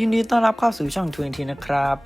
ยินดีต้อนรับเข้าสู่ช่องทวนทีนะครับ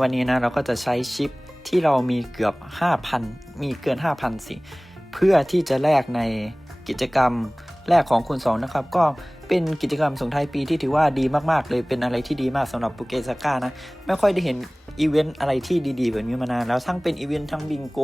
วันนี้นะเราก็จะใช้ชิปที่เรามีเกือบ 5,000 มีเกิน 5,000 สิ เพื่อที่จะแลกในกิจกรรมแรกของคุณสองนะครับ ก็เป็นกิจกรรมส่งท้ายปีที่ถือว่าดีมากๆ เลยเป็นอะไรที่ดีมากสำหรับปุเกซาก้านะ ไม่ค่อยได้เห็นอีเวนต์อะไรที่ดีๆ แบบนี้มานาน แล้วทั้งเป็นอีเวนต์ทั้งบิงโก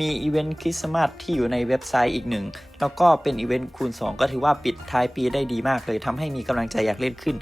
มีอีเวนต์คริสต์มาสที่อยู่ในเว็บไซต์อีกหนึ่ง แล้วก็เป็นอีเวนต์คูณ 2 ก็ถือว่าปิดท้ายปีได้ดีมากเลยทำให้มีกำลังใจอยากเล่นขึ้น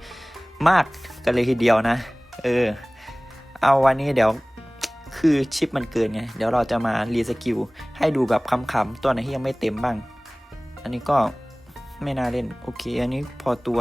มากกันเลยทีเดียวนะ เออ เอาวันนี้เดี๋ยวคือชิปมันเกินไง เดี๋ยวเราจะมารีสกิลให้ดูแบบคำๆตัวไหนที่ยังไม่เต็มบ้าง อันนี้ก็ไม่น่าเล่น โอเค อันนี้พอตัว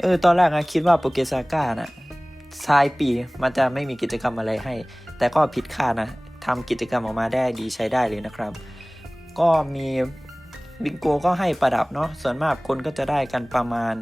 เออ ตอนแรกนะคิดว่าโปเกซาก้านะทายปีมันจะไม่มีกิจกรรมอะไรให้ แต่ก็ผิดคาดนะทำกิจกรรมออกมาได้ดีใช้ได้เลยนะครับ ก็มีบิงโกก็ให้ประดับเนาะส่วนมากคนก็จะได้กันประมาณ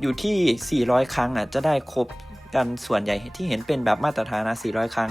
อยู่ที่ 400 ครั้งอะจะได้ครบกันส่วนใหญ่ที่เห็นเป็นแบบมาตรฐานนะ400 ครั้ง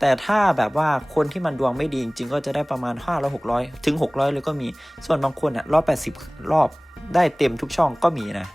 แต่ถ้าแบบว่าคนที่มันดวงไม่ดีจริงๆก็จะได้ประมาณ500 600 ถึง 600 เลยก็มี ส่วนบางคนอะรอบ 80 รอบได้เต็มทุกช่องก็มีนะ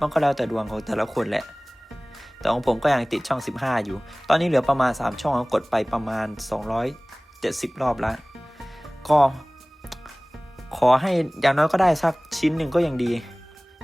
มันก็แล้วแต่ดวงของแต่ละคนแหละ แต่ของผมก็ยังติดช่อง 15 อยู่ ตอนนี้เหลือประมาณ 3 ช่องกดไปประมาณ 270 รอบแล้ว ก็ ขอให้อย่างน้อยก็ได้สักชิ้นหนึ่งก็ยังดี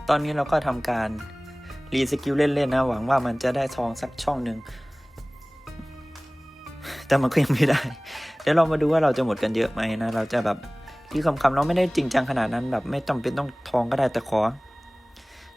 ตอนนี้เราก็ทำการรีสกิลเล่นๆนะหวังว่ามันจะได้ทองสักช่องหนึ่งแต่มันก็ยังไม่ได้ เดี๋ยวเรามาดูว่าเราจะหมดกันเยอะไหมนะ เราจะแบบที่คำๆเราไม่ได้จริงจังขนาดนั้นแบบไม่จำเป็นต้องทองก็ได้แต่ขอ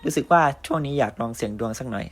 รู้สึกว่าช่วงนี้อยากลองเสียงดวงสักหน่อย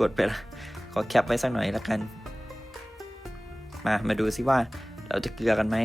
กดไปละขอแคปไว้สักหน่อยละกัน มามาดูซิว่าเราจะเกลือกันไหม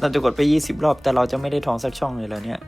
เราจะกดไปยี่สิบรอบ แต่เราจะไม่ได้ทองสักช่องเลยแล้วเนี่ย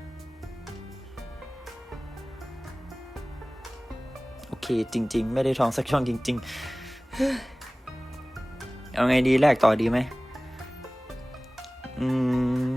โอเค จริง ๆ ไม่ได้ทองสักช่องจริง ๆ เอาไงดีแลกต่อดีไหมอืม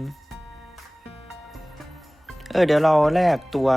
เออ เดี๋ยวเราแลกตัว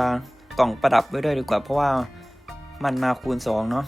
กล่องประดับไว้ด้วยดีกว่า เพราะว่ามันมาคูณ2เนาะ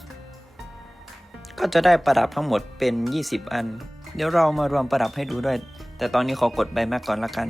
ก็จะได้ประดับทั้งหมดเป็น 20 อัน เดี๋ยวเรามารวมประดับให้ดูด้วย แต่ตอนนี้ขอกดใบแม็กก่อนละกัน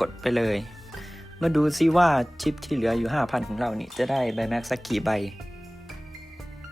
กดไปเลย มาดูซิว่าชิปที่เหลืออยู่ 5,000 ของเรานี่จะได้ใบแม็กสักกี่ใบ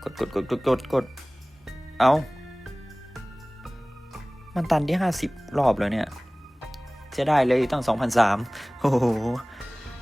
กดกดกดกดกดกดเอามันตันที่ 50 รอบแล้วเนี่ยจะได้เลยตั้ง2,003โอ้โห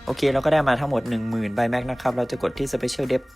โอเค เราก็ได้มาทั้งหมด 10,000ใบแม็กนะครับ เราจะกดที่ Special Depth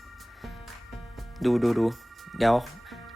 ดูดูดู เดี๋ยว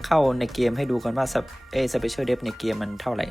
เข้าในเกมให้ดูก่อนว่า Sp- เอ้ Special Depth ในเกมมันเท่าไหร่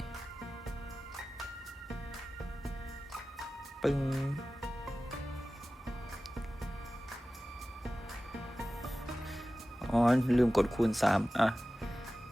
ปึ้งอ๋อ ลืมกดคูณ 3 อะ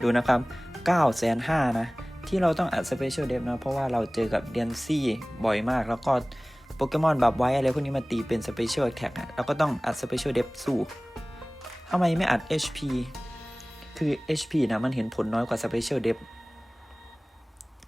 ดูนะครับ9 5 0 0 0นะ ที่เราต้องอัด Special Depth นะ เพราะว่าเราเจอกับเดียนซี่บ่อยมาก แล้วก็โปเกมอนแบบไว้อะไรพวกนี้มาตีเป็น Special Attack อะเราก็ต้องอัด Special Depth สู้ทำไมไม่อัด HP คือ HP นะมันเห็นผลน้อยกว่า Special Depth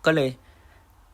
ก็เลย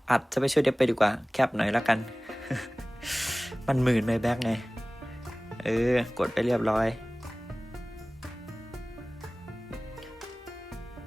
อัด Special Depth ไปดีกว่า แคปหน่อยละกัน มันหมื่นไม่แบกไง เออ กดไปเรียบร้อย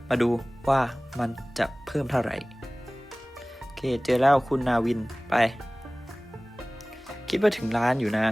มาดูว่ามันจะเพิ่มเท่าไหร่ โอเค เจอแล้วคุณนาวินไป คิดว่าถึงล้านอยู่นะ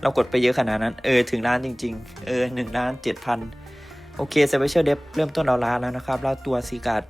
เรากดไปเยอะขนาดนั้น เออ ถึงล้านจริง ๆ เออหนึ่งล้านเจ็ดพัน โอเค Special Depth เริ่มต้นเราล้านแล้วนะครับ แล้วตัวซีกาด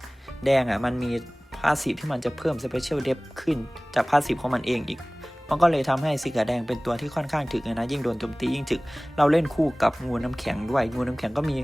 แดงอะมันมีพาสซีฟที่มันจะเพิ่ม Special Depth ขึ้นจากพาสซีฟของมันเองอีก มันก็เลยทำให้ซีกาดแดงเป็นตัวที่ค่อนข้างถึกนะ ยิ่งโดนโจมตียิ่งถึก เราเล่นคู่กับงูน้ำแข็งด้วย งูน้ำแข็งก็มี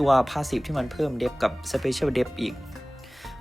ตัวพาสซีฟที่มันเพิ่มเดฟกับ Special Depth อีก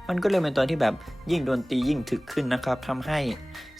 มันก็เลยเป็นตัวที่แบบยิ่งโดนตียิ่งถึกขึ้นนะครับทำให้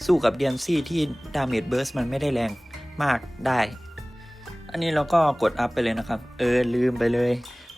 สู้กับเดียนซี่ที่ดาเมจเบิร์สมันไม่ได้แรงมากได้ อันนี้เราก็กดอัพไปเลยนะครับ เออลืมไปเลย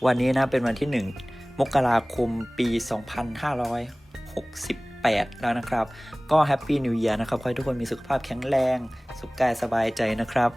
วันนี้นะเป็นวันที่ 1 มกราคมปี 2568 แล้วนะครับ ก็แฮปปี้นิว e ย r นะครับขอให้ทุกคนมีสุขภาพแข็งแรง สุขกายสบายใจนะครับ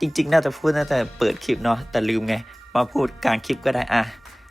จริงๆ น่าจะพูดตั้งแต่เปิดคลิปเนาะแต่ลืมไง มาพูดกลางคลิปก็ได้อะ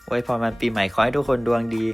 ไว้พอมันปีใหม่ขอให้ทุกคนดวงดี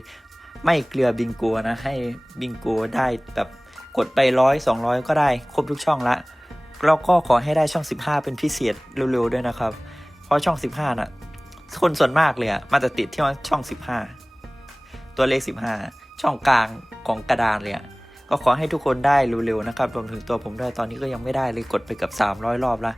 ไม่เกลือบิงโกนะ ให้บิงโกได้แบบกดไปร้อยสองร้อยก็ได้ครบทุกช่องละแล้วก็ขอให้ได้ช่อง 15 เป็นพิเศษเร็วๆด้วยนะครับ เพราะช่อง 15น่ะ คนส่วนมากเลยอะมันจะติดที่ว่าช่องสิบห้าตัวเลขสิบห้าช่องกลางของกระดานเลยอะก็ขอให้ทุกคนได้เร็วๆนะครับรวมถึงตัวผมด้วยตอนนี้ก็ยังไม่ได้เลยกดไปเกับสามร้อยรอบละ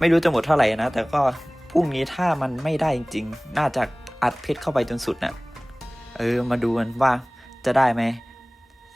ไม่รู้จะหมดเท่าไหร่นะ แต่ก็พรุ่งนี้ถ้ามันไม่ได้จริงๆ น่าจะอัดเพชรเข้าไปจนสุดน่ะเออมาดูกันว่าจะได้ไหม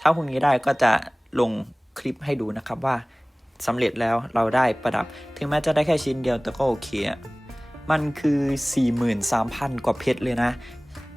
ถ้าพรุ่งนี้ได้ก็จะลงคลิปให้ดูนะครับว่าสำเร็จแล้วเราได้ประดับ ถึงแม้จะได้แค่ชิ้นเดียวแต่ก็โอเคอะ มันคือ 43,000 กว่าเพชรเลยนะ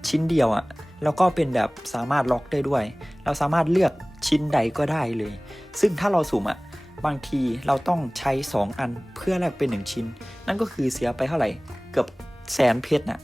ชิ้นเดียวอะ่ะ แล้วก็เป็นแบบสามารถล็อกได้ด้วย เราสามารถเลือกชิ้นใดก็ได้เลย ซึ่งถ้าเราสุ่มอะ่ะ บางทีเราต้องใช้ 2 อันเพื่อแลกเป็น 1 ชิ้น นั่นก็คือเสียไปเท่าไหร่ เกือบแสนเพชรน่ะ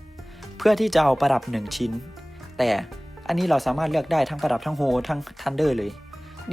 เพื่อที่จะเอาประดับ 1 ชิ้น แต่อันนี้เราสามารถเลือกได้ทั้งประดับทั้งโฮทั้งทันเดอร์เลย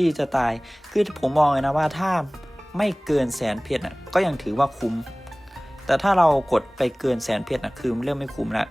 ดีจะตาย คือผมมองเลยนะว่าถ้าไม่เกินแสนเพชรน่ะก็ยังถือว่าคุ้ม แต่ถ้าเรากดไปเกินแสนเพชรนะคือเริ่มไม่คุ้มละ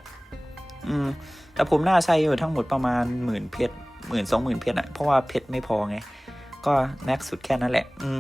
อืม แต่ผมน่าใช้อยู่ทั้งหมดประมาณหมื่นเพชรหมื่นสองหมื่นเพชรอะเพราะว่าเพชรไม่พอไง ก็แม็กสุดแค่นั้นแหละ อืม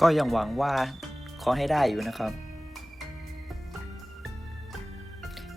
ก็ยังหวังว่าขอให้ได้อยู่นะครับ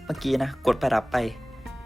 เมื่อกี้นะ กดประดับไป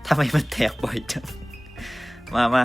ทำไมมันแตกบ่อยจัง มามา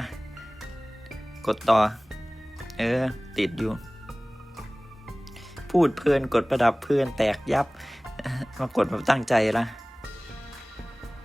กดต่อ เออ ติดอยู่ พูดเพื่อนกดประดับเพื่อนแตกยับ มากดแบบตั้งใจละ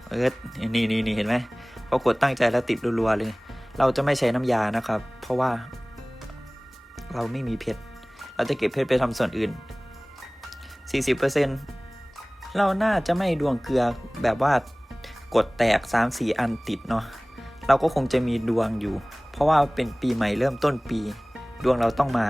เออนี่นี่นี่เห็นไหมพอกดตั้งใจแล้วติดรัวๆเลย เราจะไม่ใช้น้ำยานะครับ เพราะว่า เราไม่มีเพชรเราจะเก็บเพชรไปทำส่วนอื่น 40%เราน่าจะไม่ดวงเกลือแบบว่ากดแตก 3-4 อันติดเนาะเราก็คงจะมีดวงอยู่ เพราะว่าเป็นปีใหม่เริ่มต้นปี ดวงเราต้องมา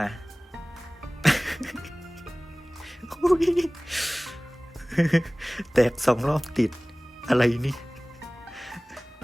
แตกสองรอบติดอะไรนี่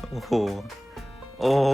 โอ้โห โอ้โห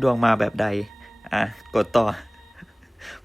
ดวงมาแบบใด อะ กดต่อ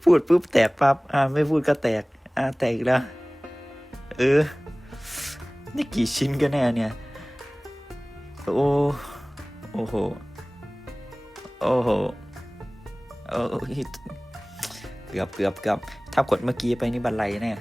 พูดปุ๊บแตกปั๊บ อะ ไม่พูดก็แตก อะ แตกอีกแล้ว เออ นี่กี่ชิ้นกันแน่เนี่ย โอ้ โอ้โห โอ้โห โอ้เกือบเกือบเกือบ ถ้ากดเมื่อกี้ไปนี่บันไลแน่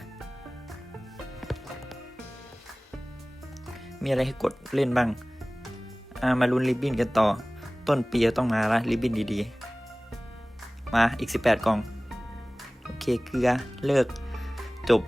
มีอะไรให้กดเล่นบ้างามาลุ้นริบบิ้นกันต่อ ต้นปีต้องมาละริบบิ้นดีๆ มาอีก 18 กล่อง โอเคเกลือเลิกจบ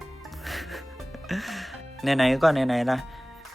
ไหนๆก็ไหนๆละ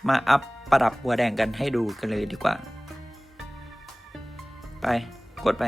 มาอัพประดับบัวแดงกันให้ดูกันเลยดีกว่า ไปกดไป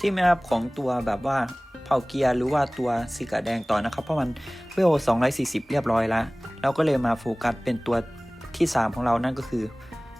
ที่ไม่อัพของตัวแบบว่าเผาเกียร์หรือว่าตัวสิกาแดงต่อนะครับ เพราะมันเวล240 เรียบร้อยแล้ว เราก็เลยมาโฟกัสเป็นตัวที่ 3 ของเรานั่นก็คือ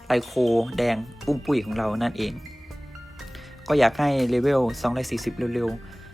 ไลโคแดงปุ้มปุ้ยของเรานั่นเอง ก็อยากให้เลเวล240 เร็ว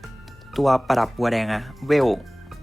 ๆ ตัวประดับบัวแดงอะเวล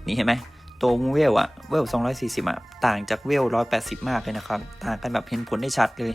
นี่เห็นไหมตัวเวลอะเวล240อะต่างจากเวล180 มากเลยนะครับ ต่างกันแบบเห็นผลได้ชัดเลย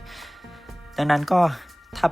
ดังนั้นก็ถ้า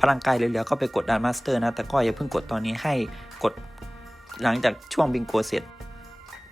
พลังกายเหลือๆก็ไปกดดันมาสเตอร์นะ แต่ก็อย่าเพิ่งกดตอนนี้ให้กดหลังจากช่วงบิงโกเสร็จ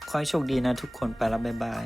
ขอให้โชคดีนะทุกคนไปแล้วบ๊ายบาย